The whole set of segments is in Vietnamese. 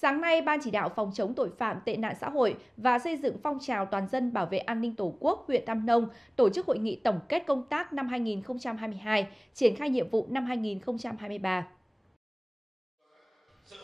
Sáng nay, Ban chỉ đạo phòng chống tội phạm tệ nạn xã hội và xây dựng phong trào toàn dân bảo vệ an ninh Tổ quốc huyện Tam Nông tổ chức hội nghị tổng kết công tác năm 2022, triển khai nhiệm vụ năm 2023.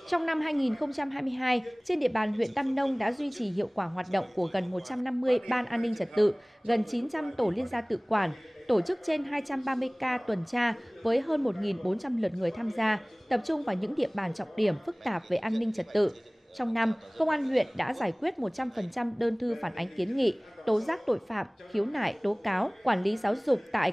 Trong năm 2022, trên địa bàn huyện Tam Nông đã duy trì hiệu quả hoạt động của gần 150 ban an ninh trật tự, gần 900 tổ liên gia tự quản, tổ chức trên 230 ca tuần tra với hơn 1.400 lượt người tham gia, tập trung vào những địa bàn trọng điểm phức tạp về an ninh trật tự. Trong năm, Công an huyện đã giải quyết 100% đơn thư phản ánh kiến nghị, tố giác tội phạm, khiếu nại, tố cáo, quản lý giáo dục tại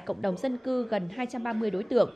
cộng đồng dân cư gần 230 đối tượng,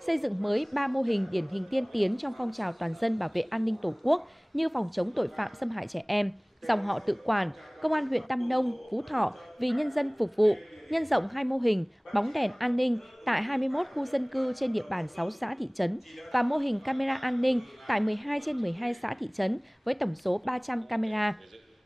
xây dựng mới 3 mô hình điển hình tiên tiến trong phong trào toàn dân bảo vệ an ninh Tổ quốc như phòng chống tội phạm xâm hại trẻ em, dòng họ tự quản, công an huyện Tam Nông, Phú Thọ vì nhân dân phục vụ, nhân rộng hai mô hình bóng đèn an ninh tại 21 khu dân cư trên địa bàn 6 xã thị trấn và mô hình camera an ninh tại 12 trên 12 xã thị trấn với tổng số 300 camera.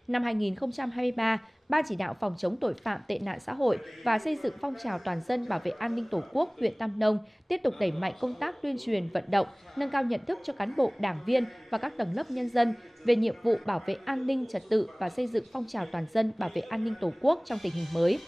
Năm 2023, Ban chỉ đạo phòng chống tội phạm tệ nạn xã hội và xây dựng phong trào toàn dân bảo vệ an ninh Tổ quốc huyện Tam Nông tiếp tục đẩy mạnh công tác tuyên truyền vận động, nâng cao nhận thức cho cán bộ, đảng viên và các tầng lớp nhân dân về nhiệm vụ bảo vệ an ninh trật tự và xây dựng phong trào toàn dân bảo vệ an ninh Tổ quốc trong tình hình mới.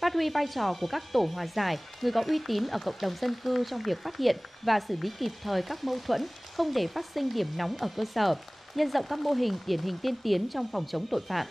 Phát huy vai trò của các tổ hòa giải, người có uy tín ở cộng đồng dân cư trong việc phát hiện và xử lý kịp thời các mâu thuẫn, không để phát sinh điểm nóng ở cơ sở, nhân rộng các mô hình điển hình tiên tiến trong phòng chống tội phạm,